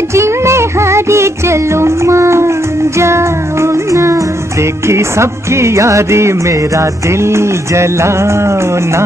जी मैं हारी चलो मान जाओ ना। देखी सबकी यारी मेरा दिल जलाओ ना।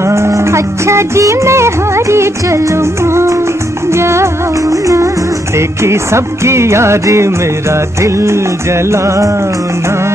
अच्छा जी मैं हारी चलो मान जाओ ना। देखी सबकी यारी मेरा दिल जलाओ ना।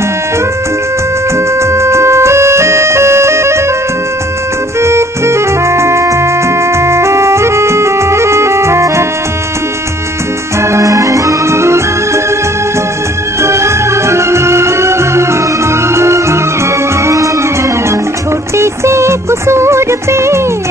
कसूर पे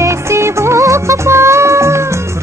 ऐसे वो खफा।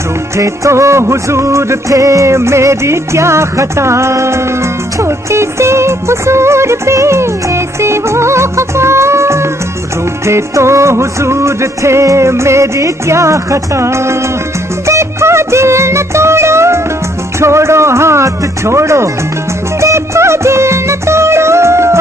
रूठे तो हुजूर थे मेरी क्या खता? छोटे से कसूर पे ऐसे वो खफा। रूठे तो हुजूर थे मेरी क्या खता? देखो दिल न तोड़ो। छोड़ो हाथ छोड़ो। देखो दिल न तोड़ो।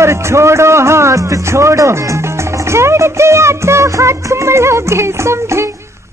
और छोड़ो हाथ छोड़ो। दिया तो हाथ मलोगे समझे।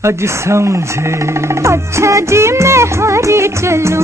अज समझे। अच्छा जी मैं हारी चलूँ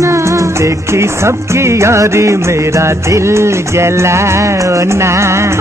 ना। देखी सबकी यारी मेरा दिल जलाओ ना।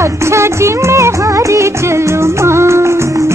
अच्छा जी मैं हारी चलूँ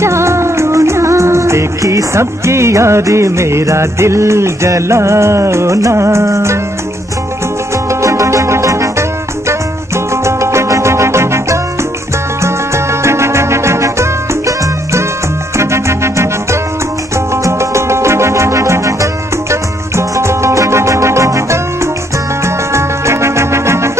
जाओ ना। देखी सबकी यारी मेरा दिल जलाओ ना।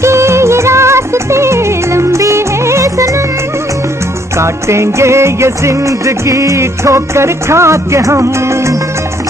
के ये रास्ते लंबे हैं सनम। काटेंगे ये ज़िंदगी ठोकर खा के हम।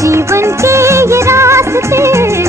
जीवन के ये रास्ते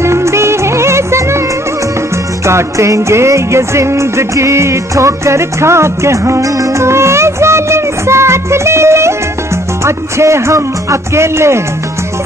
लंबे हैं सनम। काटेंगे ये ज़िंदगी ठोकर खा के हम साथ ले ले। अच्छे हम अकेले।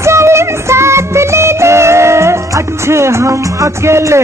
जालिम साथ ले ले। अच्छे हम अकेले।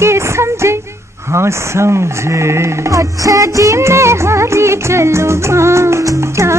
सकोगे समझे। हाँ समझे। अच्छा जी मैं हारी चलो ना।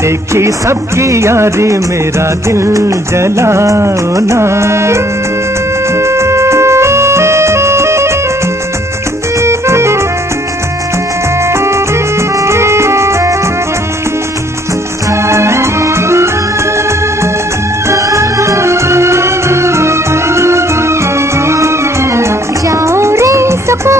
देखी सबकी यारी मेरा दिल जलाओ ना।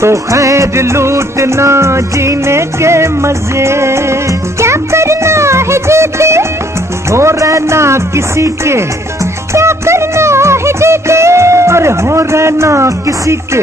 तो खैर लूटना जीने के मज़े। क्या करना है जीते? हो रहना किसी के। क्या करना है जीते? अरे हो रहना किसी के।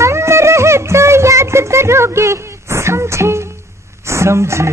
हम रहे तो याद करोगे समझे? समझे।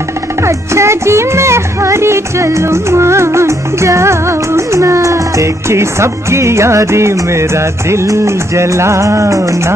अच्छा जी मैं हारी चलूँ ना देखी सबकी यारी मेरा दिल जलाना।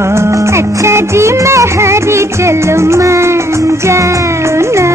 अच्छा जी मैं हरी चलो मान जाना।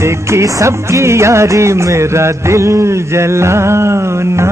देखी सबकी यारी मेरा दिल जलाओ ना